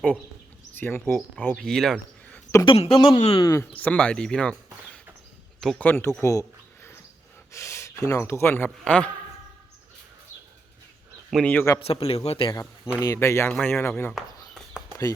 โอ้ เสียงผู้เผาผีแล้วตุ้มตุ้มตุ้มตุ้มสบายดีพี่น้อง ทุกคนทุกคูพี่น้องทุกคนครับอะมือนี้อยู่กับซับเปลือกหัวแตกครับมือนี้ได้ยางไม้มาแล้วพี่น้องพี่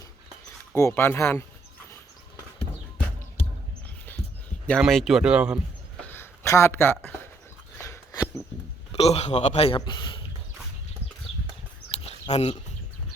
โกปานฮานยางไม้จวดด้วยเอาครับ คาดกะขออภัยครับ อัน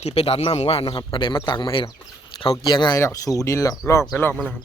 ที่ไปดันมาเมื่อวานนะครับก็ได้มาตังไม้แล้วเขาเกียร์ง่ายแล้วสูดินแล้วลอกไปลอกมาแล้วครับ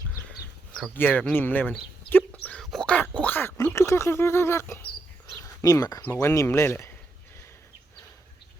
เขาเกียร์แบบนิ่มเลยมันจิ๊บคุกคักคุกคักลุกลุกลุกลุกลุกนิ่มอะบอกว่านิ่มเลยแหละ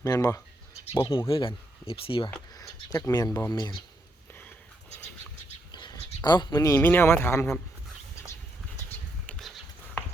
แมนบอบ่หูคือกันเอฟซีว่ะจักแมนบอแมนเอามันนี้มีแนวมาถามครับ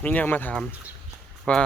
มีแนวมาถาม ว่า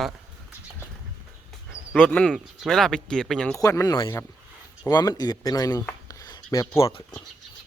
รถมันเวลาไปเกตไปยังขวดมันหน่อยครับ เพราะว่ามันอืดไปหน่อยหนึงแบบพวก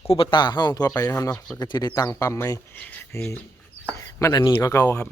คู่ปตาห้องทั่วไปนะครับเนาะมันก็จะได้ตั้งปั๊มไม่ให้มันอันนี้ก็เก่าครับ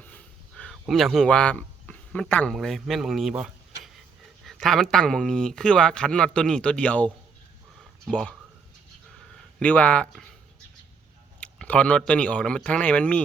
ผมอยากรู้ว่ามันตั้งมองเลยแม่นมองนี้บ่ถ้ามันตั้งมองนี้ คือว่าขันน็อตตัวนี้ตัวเดียวบ่หรือว่าถอนน็อตตัวนี้ออกแล้วมันทั้งในมันมี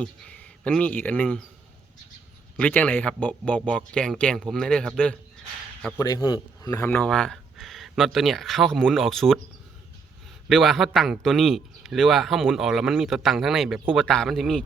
มันมีอีกอันหนึง หรือจังไหนครับ บอกบอกบอกแจ้งแจ้งผมได้เด้อครับ เด้อครับผู้ใดฮู้นะครับเนาะว่า น็อตตัวเนี้ยเข้าหมุนออกสุด หรือว่าเขาตั้งตัวนี้ หรือว่าเขาหมุนออกแล้วมันมีตัวตั้งทั้างในแบบคู่บตามันจะมี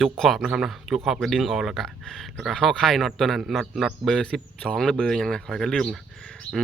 จุกขอบนะครับเนาะจุกขอบก็ดึงออกแล้วก็แล้วก็เข้าไข่น็อตตัวนั้นน็อตน็อตเบอร์สิบสองหรือเบอร์ยังนะคอยก็ลืมนะ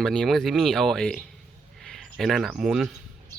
อันนี้มันก็จะมีเอาไอ้ไอ้นั่นอะหมุน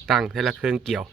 ตั้งเทละเครื่องเกี่ยว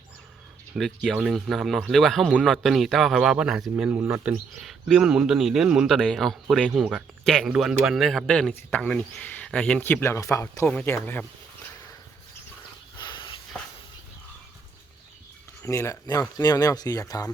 หรือเกี่ยวหนึ่งนะครับเนาะหรือว่าเขาหมุนน็อตตัวนี้แต่ว่าใคอยว่าว่าหนาสิเมนหมุนน็อตตัวนี้หรือมันหมุนตัวนี้หรือมันหมุนตัวใดเอาผู้ใดหูกะแจ้งด่วนๆเลยครับเด้อนี่สิตังตัวนี้อ่เห็นคลิปแล้วก็ฝาโทรมาแจ้งเลยครับนี่แหละแนวแนวแนวสีอยากถาม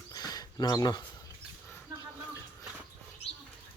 นะครับเนาะ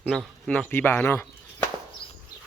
เนาะเนาะพี่บาเนาะ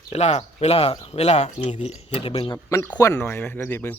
เวลาเวลาเวลานี่พี่เฮ็ดให้เบิ่งครับ มันควนหน่อยไหมแล้วเดี๋ยวเบิ่ง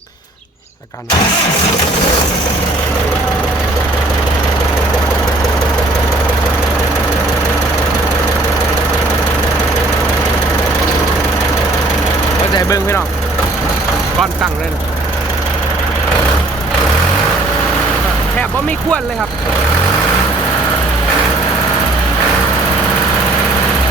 อาการ เข้าใจเบิ่งพี่น้องก่อนตั้งเลยนะแทบว่าไม่ควรเลยครับ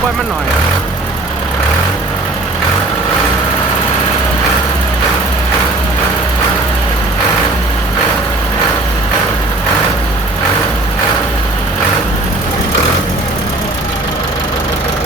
ควรมันหน่อย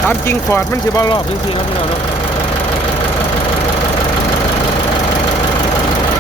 ตามจริงฟอร์ดมันสิบอรอบจริงๆครับพี่น้องเนาะ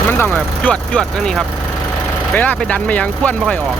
มันต้องแบบจวดจวดก็นี่ครับเวลาไปดันมายังควนไม่ค่อยออก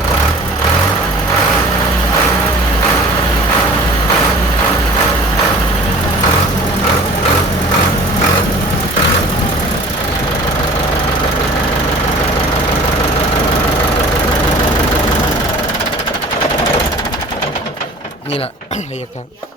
นี่แหละละเอียดครับ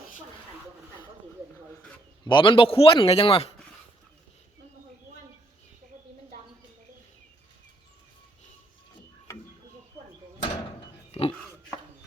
บอกมันบอกควรไงจังวะ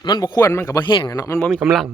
มันบ่ควรมันกับบ่แห้งอะเนาะมันบ่มีกำลัง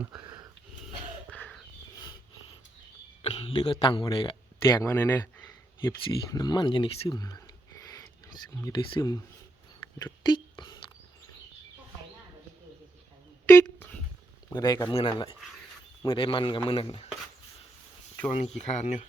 หรือก็ตั้งบ่ได้ก็แจงมาหน่ยเด้อเฮ็บสีน้ำมันจะได้ซึมซึมจะได้ซึมติ๊กติ๊กมือใดกับมือนั้นแหละมือใดมันกับมือนั้น ช่วงนี้ขี้คานอยู่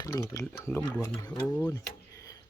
ขันนี้เป็นล่มดวนเลยโอ้นี่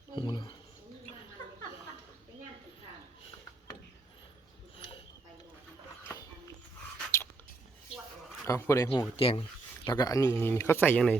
โอ้โหเอาผู้ใดหูแจงแล้วก็อันนี้นี่นี่เขาใส่ยังไง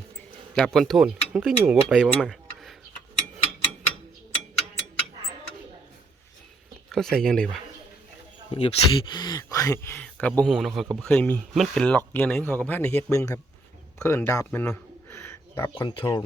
ดับคอนโทรลมันก็อยู่ว่าไปว่ามาเขาใส่ยังไงวะ หยิบสิกับโบ่หูเนาะเขาก็บ่เคยมี มันเป็นล็อกยังไงเขาก็พาในเฮ็ดเบิ่งครับเขาเอิ้นดาบมันเนาะดาบคอนโทรล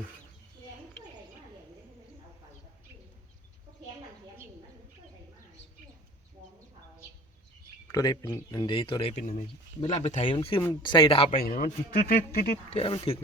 ตัวใดเป็นอันใดตัวใดเป็นอันนี้เวลาไปไถมันคือมันใส่ดาบไปนะมันตึ๊ดตึ๊ดตึ๊ดตึ๊ดมันถึก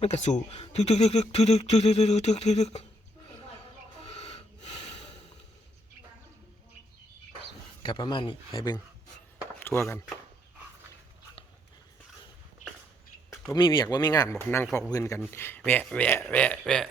มันกระสู่ทึกทึกทึกทึกทึกทึกทึกทึกทึก กทึกกับประมาณนี้ให้เบิ่งทั่วกันบ่มีเวียกบ่มีงานบ่นั่งเฝ้าเพื่อนกันแวะแวะแวะแวะ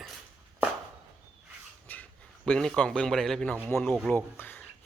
เบิ่งในกล่องเบิ่งบ่ได้เลยพี่น้องมวนโลกโลก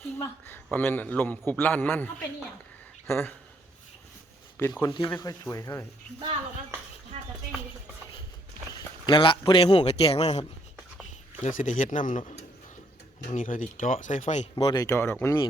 จริงป่ะว่าแม่นลมคุบล้านมันถ้าเป็นอหย่างฮะเป็นคนที่ไม่ค่อยสวยเท่าไหร่บ้าเราก็ถ้าจะเต้นดีสุดนั่นละผู้ใดฮู้ก็แจ้งมาครับเดี๋ยวสิได้เฮ็ดนํเนาะวันนี้ค่อยสิเจาะใส่ไฟบ่ได้เจาะดอกมันมี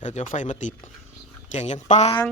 นี่เดี๋ยวจะเอาไฟมาติดแจ้งยังปัง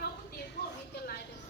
เราตีพวกวิทย์กันไรเดี๋ยว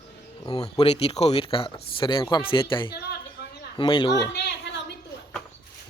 โอ้ยผู้ใดติดโควิดก็แสดงความเสียใจจะรอดในเขาไหมล่ะไม่รู้รออะดแน่ถ้าเราไม่ตรวจ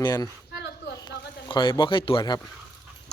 แม่นถ้าเราตรวจเราก็จะไม่ข่อยบ่เคยตรวจครับ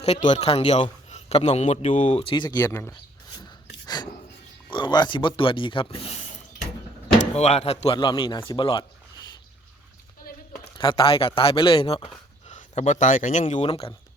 เคยตรวจครั้งเดียว กับน้องหมดอยู่ศรีสะเกียดนั่นแหละว่าสิบ่ตรวจอีกครับ เพราะว่าถ้าตรวจรอบนี้นะสิบ่รอดก็เลยไม่ตรวจถ้าตายก็ตายไปเลยเนาะ ถ้าบ่ตายก็ยังอยู่น้ำกันอ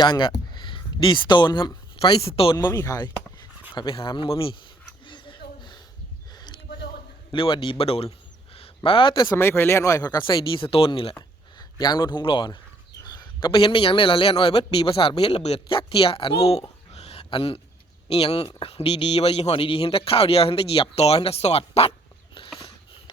ยางอะดีสโตนครับ ไฟสโตนบ่มีขายขายไปหามันบ่มีมีบโดนหรือว่าดีบ่โดนมาแต่สมัยข่อยเล่นอ้อยข่อยก็ใส่ดีสโตนนี่แหละยางรถหกล้อนะก็ไปเห็นไปหยังได้ละเล่นอ้อยเบิดปีประสาทไปเห็นระเบิดยักเทียอันหมูอันอีหยังดีๆว่ายี่ห้อดีๆเห็นแต่ข้าวเดียวเห็นแต่เหยียบต่อเห็นแต่สอดปัด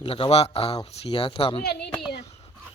แล้วก็ว่าอ้าวเสียทเฮ้ยอันนี้ดีนะ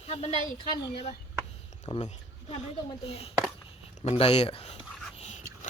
ทำบันไดอีกขั้นหนึ่งได้ปะำทำไมทำให้ตรงมันตรงเนี้ย บันไดอะ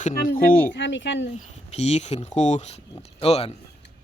ขึ้นทำคู่ทำอีกขั้นหนึ่งผีขึ้นคู่ เอออัน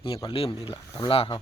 เนี่ยก็ลืมอีกละตำล่าเขา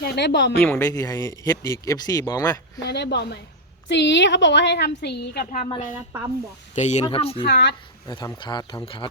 อยากได้บ่อใหม่นี่หมองได้ที่ให้เฮ็ดอีก FC บอกมาอยากได้บ่อใหม่ สีเขาบอกว่าให้ทำสีกับทำอะไรนะปั๊มบอกใจเย็นครับเขาสีทำคาร์ดไปทำคาร์ดทำคาร์ด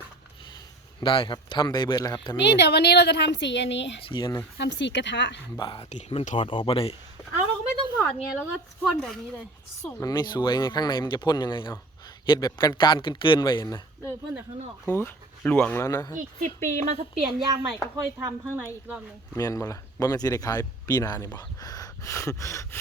ได้ครับทำได้เบิดแล้วครับทำนี่เดี๋ยววันนี้เราจะทำสีอันนี้สีอันหนึงทำสีกระทะ บาติมันถอดออกมาได้ เอาเราก็ไม่ต้อง ถอดไงเราก็พ่นแบบนี้เลยสวยมันไม่สวยไงข้างในมันจะพ่นยังไงเอาเฮ็ดแบบการๆเกินๆไว้นะเออพ่นแต่ข้างนอกโอ้ยหลวงแล้วนะอีกสิบปีมันจะเปลี่ยนยางใหม่ก็ค่อยทำข้างในอีกรอบหนึงแม่นบ่ล่ะบ่แม่นสิได้ขายปีหน้านี่บ่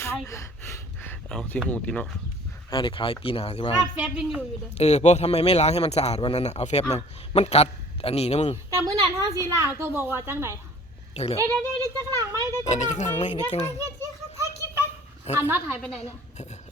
ใช่จ้ะเอาที่หูติเนาะห้าได้ขายปีหน้าใช่ป่ะคราบแฟบยังอยู่อยู่เลยเออเพราะทำไมไม่ล้างให้มันสะอาดวันนั้นน่ะเอาแฟบมามันกัดอันนี้นะมึงแต่มื้อนั้นถ้าสีลาวตัวบอกว่าจังไหนจักแล้ว เดี๋ยวเดี๋ยวเดี๋ยวจังหลังไหมเดี๋ยวเออเดี๋ยวจักหลังไหมเดี๋ยวจักหลังเดี๋ย น็อตหายไปไหนเนี่ย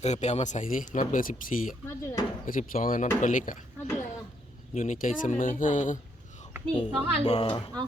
เออไปเอามาใส่สิน็อตเบอร์สิบสี่น็อตอยู่ไหนเบอร์สิบสองอะน็อตเบอร์เล็กอะน็อตอยู่ไอะอยู่ในใจเสมอเฮ้อนี่สองอันเลยเอา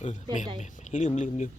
เออเม่นแม่นลืมลืมลืม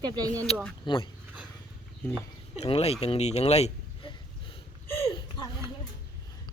เจ็บใจเงินหลวงห่วยนี่ยังไล่ยังดียังไล่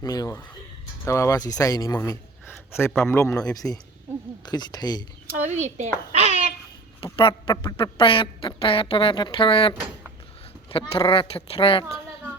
ไม่รู้อะแต่ว่าว่าสีใส่นี่มองนี่ใส่ปั๊มลมเนาะเอฟซีคือสิเทเอาไปบีบแตกแตกปัดปัดปัดปัดแปดแตกแตกแตกแตก ปัดปัดปัดปัดพร้อมแล้วเนาะ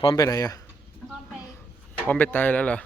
พร้อมไปไหนอะพร้อมไปพร้อมไปตายแล้วเหรอ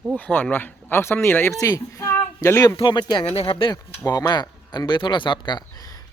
โอ้ห่อนว่ะเอาซ้ำนี่ละ FC สร้างอย่าลืมโทรมาแจ้งกันนะครับเด้อบอกมาอันเบอร์โทรศัพท์กะ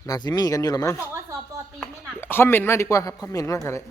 นาสิมีกันอยู่หรือมั้งบอกว่าสอบปอตีไม่หนักคอมเมนต์มาดีกว่าครับคอมเมนต์มากันเลย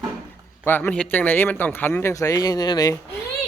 ว่ามันเฮ็ดจังไดมันต้องคันจังไสจังได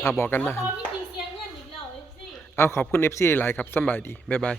อะบอกกันมาตอนมีตีเสียงเงินอีกแล้วเอฟซีหลายครับสบายดีบ๊ายบาย